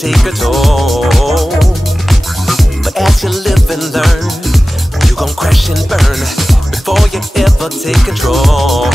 take a toll. But as you live and learn, you gon' crash and burn before you ever take control.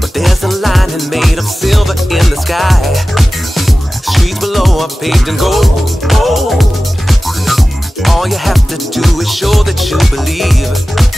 But there's a lining made of silver in the sky. Streets below are paved in gold. All you have to do is show that you believe.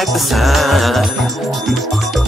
Like the sun.